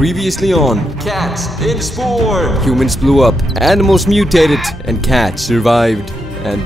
Previously on, Cats in Spore! humans blew up, animals mutated, and cats survived and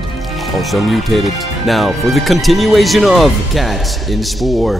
also mutated. Now for the continuation of Cats in Spore.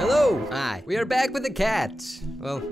Hello! Hi, we are back with the cats. Well,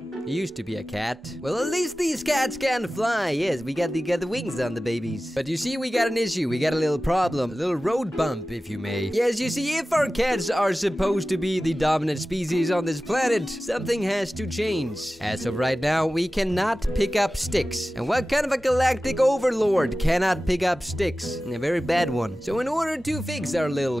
he used to be a cat. Well, at least these cats can fly. Yes, we got the, got the wings on the babies. But you see, we got an issue. We got a little problem. A little road bump, if you may. Yes, you see, if our cats are supposed to be the dominant species on this planet, something has to change. As of right now, we cannot pick up sticks. And what kind of a galactic overlord cannot pick up sticks? A very bad one. So in order to fix our little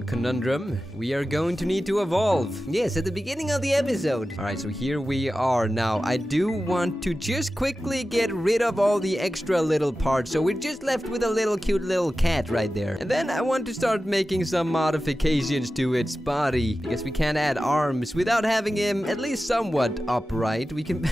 conundrum, we are going to need to evolve. Yes, at the beginning of the episode. All right, so here we are now. I do want to just quickly get rid of all the extra little parts. So we're just left with a little cute little cat right there. And then I want to start making some modifications to its body. Because we can't add arms without having him at least somewhat upright. We can...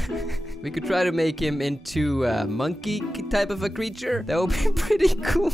we could try to make him into a monkey type of a creature. That would be pretty cool.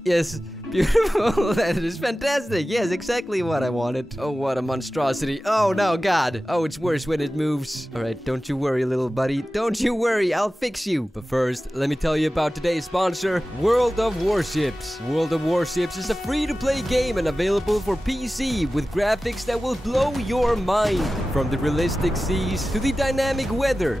yes. Beautiful. that is fantastic. Yes, exactly what I wanted. Oh, what a monstrosity. Oh, no, God. Oh, it's worse when it moves. All right, don't you worry, little buddy. Don't you worry. I'll fix you. But first, let me tell you about today's sponsor, World of Warships. World of Warships is a free-to-play game and available for PC with graphics that will blow your mind. From the realistic seas to the dynamic weather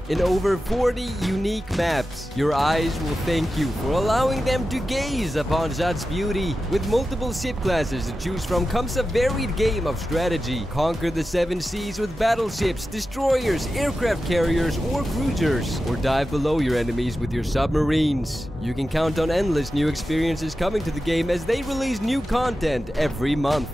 in over 40 unique maps. Your eyes will thank you for allowing them to gaze upon such beauty. With multiple ship classes to choose from comes a varied game of strategy. Conquer the seven seas with battleships, destroyers, aircraft carriers, or cruisers. Or dive below your enemies with your submarines. You can count on endless new experiences coming to the game as they release new content every month.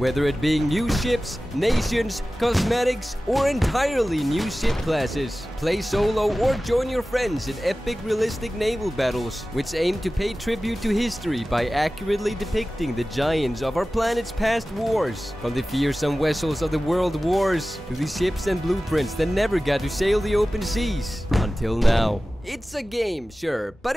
Whether it being new ships, nations, cosmetics, or entirely new ship classes. Play solo or join your friends in epic realistic naval battles, which aim to pay tribute to history by accurately depicting the giants of our planet's past wars. From the fearsome vessels of the world wars to the ships and blueprints that never got to sail the open seas. Until now. It's a game, sure, but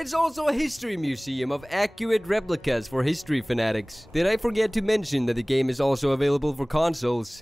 it's also a history museum of accurate replicas for history fanatics. Did I forget to mention that the game is also available for consoles?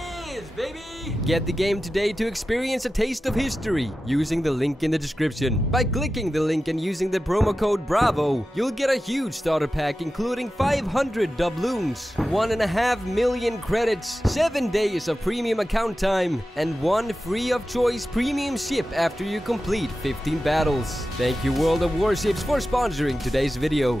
Get the game today to experience a taste of history using the link in the description. By clicking the link and using the promo code BRAVO, you'll get a huge starter pack including 500 doubloons, 1.5 million credits, 7 days of premium account time, and one free of choice premium ship after you complete 15 battles. Thank you World of Warships for sponsoring today's video.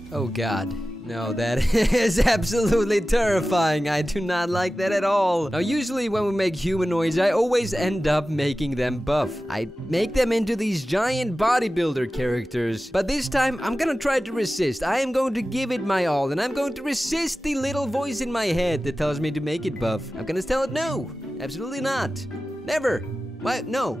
Oh god. No, that is absolutely terrifying. I do not like that at all. Now, usually when we make humanoids, I always end up making them buff. I make them into these giant bodybuilder characters. But this time, I'm gonna try to resist. I am going to give it my all, and I'm going to resist the little voice in my head that tells me to make it buff. I'm gonna tell it no. Absolutely not. Never. Why? No,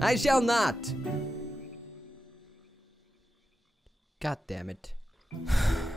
I shall not. God damn it.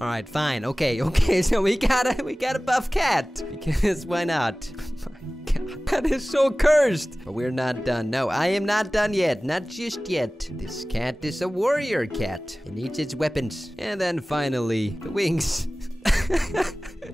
All right, fine. Okay, okay. So we got a we got a buff cat because why not? My God, that is so cursed. But we're not done. No, I am not done yet. Not just yet. This cat is a warrior cat. It needs its weapons. And then finally, the wings.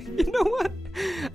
you know what?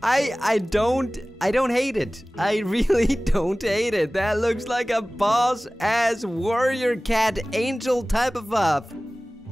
I I don't I don't hate it. I really don't hate it. That looks like a boss ass warrior cat angel type of a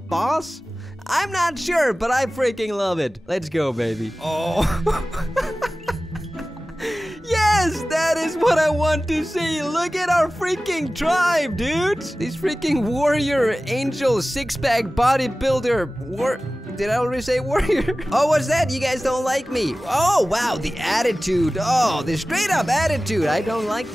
boss. I'm not sure, but I freaking love it. Let's go, baby. Oh. yes, that is what I want to see. Look at our freaking tribe, dudes. These freaking warrior angel six-pack bodybuilder war. Did I already say warrior? Oh, what's that? You guys don't like me. Oh, wow, the attitude. Oh, the straight up attitude. I don't like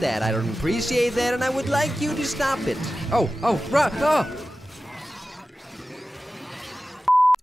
that. I don't appreciate that, and I would like you to stop it. Oh, oh, run. Oh.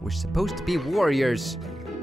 We're supposed to be warriors.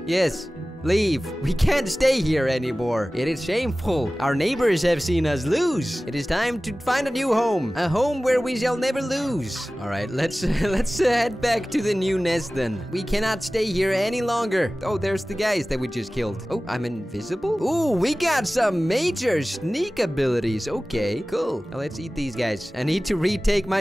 Yes, leave. We can't stay here anymore. It is shameful. Our neighbors have seen us lose. It is time to find a new home. A home where we shall never lose. All right, let's let's head back to the new nest then. We cannot stay here any longer. Oh, there's the guys that we just killed. Oh, I'm invisible? Ooh, we got some major sneak abilities. Okay, cool. Now let's eat these guys. I need to retake my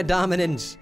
dominance.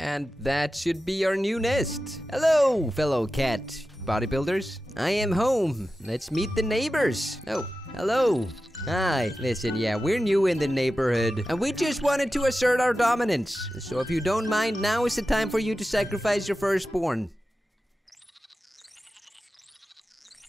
And that should be our new nest. Hello, fellow cat bodybuilders. I am home. Let's meet the neighbors. Oh, Hello. Hi. Listen, yeah, we're new in the neighborhood, and we just wanted to assert our dominance. So if you don't mind, now is the time for you to sacrifice your firstborn.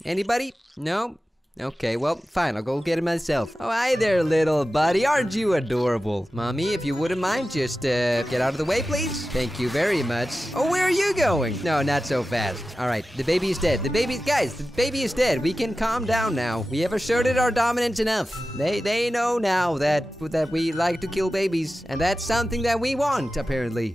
Anybody? No? Okay, well, fine, I'll go get it myself. Oh, hi there, little buddy. Aren't you adorable? Mommy, if you wouldn't mind, just uh, get out of the way, please. Thank you very much. Oh, where are you going? No, not so fast. All right, the baby is dead. The baby, guys, the baby is dead. We can calm down now. We have asserted our dominance enough. They, they know now that that we like to kill babies, and that's something that we want, apparently.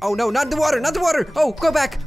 Oh no, not the water, not the water. Oh, go back.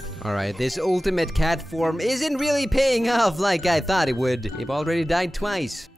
Alright, alright, this ultimate cat form isn't really paying off like I thought it would. You've already died twice.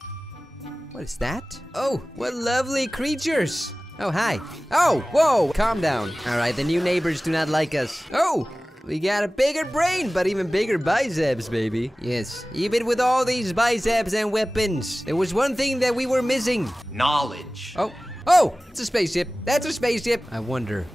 What is that? Oh, what lovely creatures! Oh, hi. Oh, whoa, calm down. Alright, the new neighbors do not like us. Oh, we got a bigger brain, but even bigger biceps, baby. Yes, even with all these biceps and weapons, there was one thing that we were missing. Knowledge. Oh, oh, it's a spaceship. That's a spaceship. I wonder.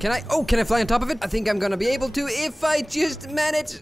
Can I, oh, can I fly on top of it? I think I'm gonna be able to if I just manage.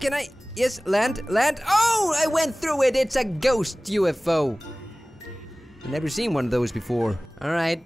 Can I, yes, land, land. Oh, I went through it. It's a ghost UFO. I've never seen one of those before. All right,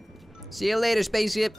see you later, spaceship.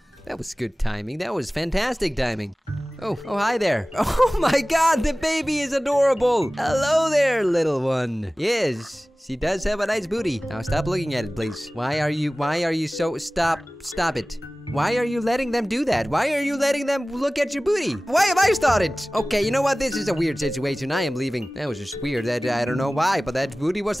That was good timing. That was fantastic timing. Oh, oh, hi there. Oh my god, the baby is adorable. Hello there, little one. Yes, she does have a nice booty. Now stop looking at it, please. Why are you, why are you so, stop, stop it. Why are you letting them do that? Why are you letting them look at your booty? Why have I started? Okay, you know what? This is a weird situation. I am leaving. That was just weird. That I don't know why, but that booty was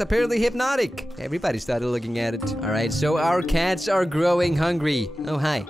apparently hypnotic. Everybody started looking at it. All right, so our cats are growing hungry. Oh, hi.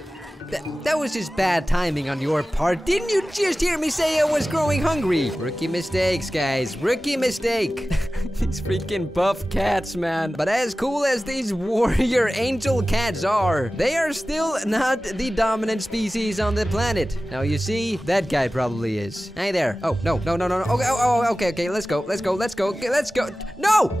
That, that was just bad timing on your part. Didn't you just hear me say I was growing hungry? Rookie mistakes, guys. Rookie mistake. these freaking buff cats, man. But as cool as these warrior angel cats are, they are still not the dominant species on the planet. Now, you see, that guy probably is. Hey there. Oh, no, no, no, no, no. Okay, oh, oh, okay, okay. Let's go, let's go, let's go, okay, let's go. No!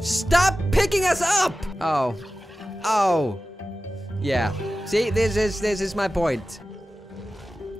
Stop picking us up! Oh. Oh. Yeah. See, this is this is my point.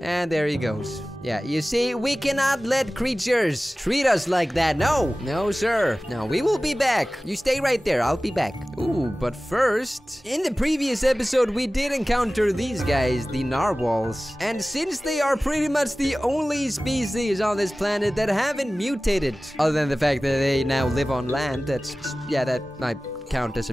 And there he goes. Yeah, you see, we cannot let creatures treat us like that. No, no, sir. No, we will be back. You stay right there. I'll be back. Ooh, but first, in the previous episode, we did encounter these guys, the narwhals. And since they are pretty much the only species on this planet that haven't mutated, other than the fact that they now live on land, that's, yeah, that might count as a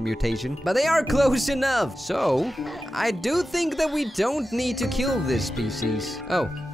mutation. But they are close enough. So, I do think that we don't need to kill this species. Oh.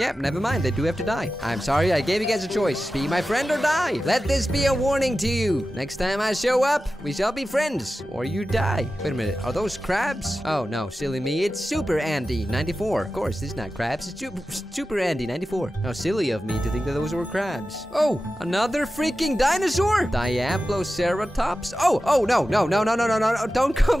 Yep, never mind. They do have to die. I'm sorry. I gave you guys a choice. Be my friend or die. Let this be a warning to you. Next time I show up, we shall be friends or you die. Wait a minute. Are those crabs? Oh, no. Silly me. It's Super Andy 94. Of course, it's not crabs. It's Super, super Andy 94. How silly of me to think that those were crabs. Oh, another freaking dinosaur. Diabloceratops. Oh, oh, no, no, no, no, no, no, no. Don't come,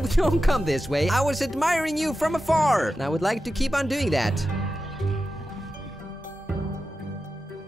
don't come this way. I was admiring you from afar. And I would like to keep on doing that.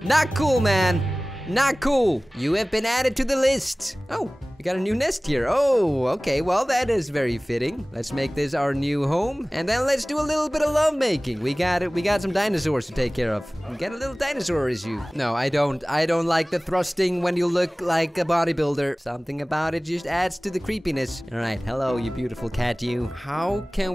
Not cool, man. Not cool. You have been added to the list. Oh, we got a new nest here. Oh, okay. Well, that is very fitting. Let's make this our new home. And then let's do a little bit of lovemaking. We got it. We got some dinosaurs to take care of. We got a little dinosaur issue. No, I don't. I don't like the thrusting when you look like a bodybuilder. Something about it just adds to the creepiness. All right. Hello, you beautiful cat, you. How can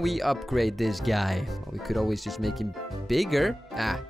we upgrade this guy? Well, we could always just make him bigger. Ah,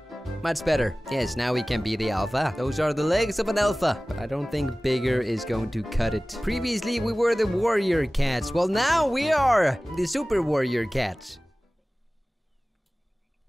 much better. Yes, now we can be the alpha. Those are the legs of an alpha. But I don't think bigger is going to cut it. Previously, we were the warrior cats. Well, now we are the super warrior cats.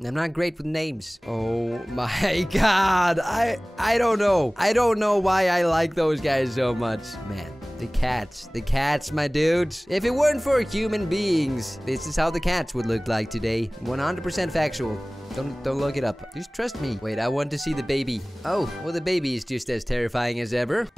I'm not great with names. Oh my god. I I don't know. I don't know why I like those guys so much. Man, the cats. The cats, my dudes. If it weren't for human beings, this is how the cats would look like today. 100% factual. Don't don't look it up. Just trust me. Wait, I want to see the baby. Oh, well the baby is just as terrifying as ever.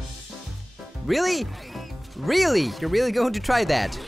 Really? Really? You're really going to try that?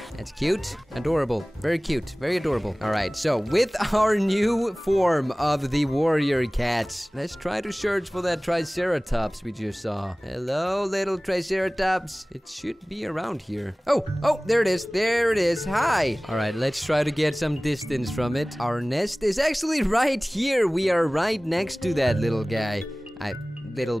That's cute. Adorable. Very cute. Very adorable. All right, so with our new form of the warrior cat, let's try to search for that Triceratops we just saw. Hello, little Triceratops. It should be around here. Oh, oh, there it is. There it is. Hi. All right, let's try to get some distance from it. Our nest is actually right here. We are right next to that little guy. I little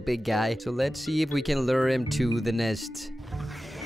big guy. So let's see if we can lure him to the nest.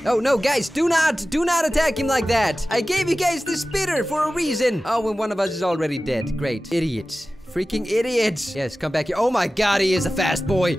Oh, no, guys, do not, do not attack him like that. I gave you guys the spitter for a reason. Oh, and one of us is already dead. Great. Idiots. Freaking idiots. Yes, come back here. Oh my god, he is a fast boy.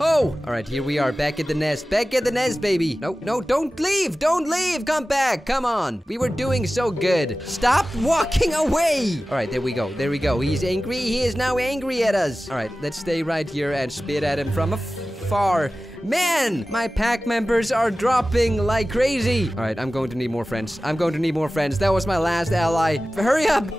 Oh! Alright, here we are, back at the nest. Back at the nest, baby! No, no, don't leave! Don't leave! Come back! Come on! We were doing so good. Stop walking away! Alright, there we go. There we go. He's angry. He is now angry at us. Alright, let's stay right here and spit at him from afar. Man, my pack members are dropping like crazy. All right, I'm going to need more friends. I'm going to need more friends. That was my last ally. Hurry up,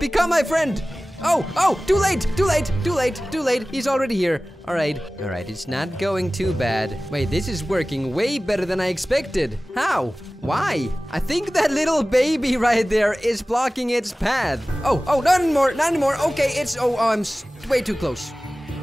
become my friend. Oh, oh, too late, too late, too late, too late. He's already here. All right, all right, it's not going too bad. Wait, this is working way better than I expected. How? Why? I think that little baby right there is blocking its path. Oh, oh, not anymore, not anymore. Okay, it's, oh, oh I'm way too close.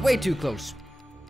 Way too close.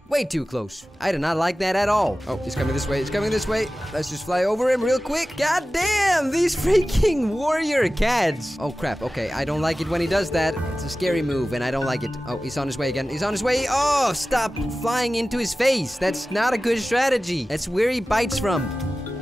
Way too close. I did not like that at all. Oh, he's coming this way. He's coming this way. Let's just fly over him real quick. God damn, these freaking warrior cats. Oh, crap. Okay, I don't like it when he does that. It's a scary move, and I don't like it. Oh, he's on his way again. He's on his way. Oh, stop flying into his face. That's not a good strategy. That's where he bites from.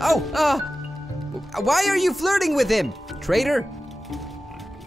Oh, uh, why are you flirting with him? Traitor?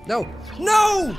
No. No!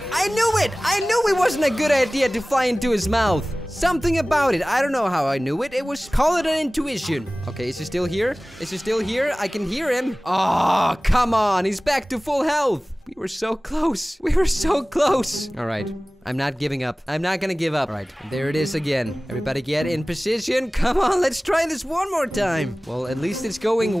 I knew it! I knew it wasn't a good idea to fly into his mouth. Something about it. I don't know how I knew it. It was, call it an intuition. Okay, is he still here? Is he still here? I can hear him. Oh, come on. He's back to full health. We were so close. We were so close. All right. I'm not giving up. I'm not gonna give up. All right, there it is again. Everybody get in position. Come on, let's try this one more time. Well, at least it's going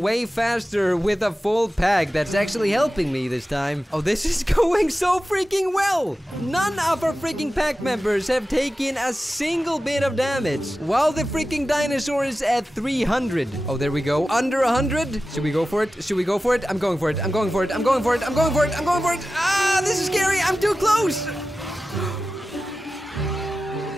way faster with a full pack. That's actually helping me this time. Oh, this is going so freaking well. None of our freaking pack members have taken a single bit of damage, while the freaking dinosaur is at 300. Oh, there we go. Under 100. Should we go for it? Should we go for it? I'm going for it. I'm going for it. I'm going for it. I'm going for it. I'm going for it. Ah, this is scary. I'm too close.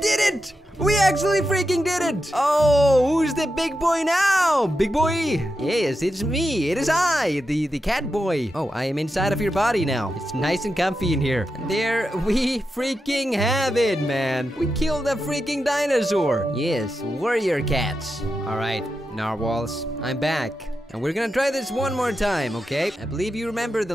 Did it! We actually freaking did it! Oh, who's the big boy now? Big boy? Yes, it's me. It is I, the, the cat boy. Oh, I am inside of your body now. It's nice and comfy in here. And there we freaking have it, man. We killed a freaking dinosaur. Yes, warrior cats. All right, narwhals, I'm back. And we're gonna try this one more time, okay? I believe you remember the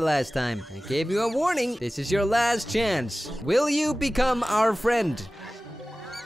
last time. I gave you a warning. This is your last chance. Will you become our friend?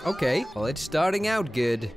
Okay, well, it's starting out good.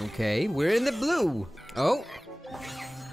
Okay, we're in the blue. Oh.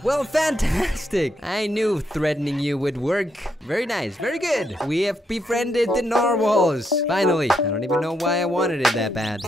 Well, fantastic! I knew threatening you would work. Very nice, very good. We have befriended the narwhals. Finally. I don't even know why I wanted it that bad.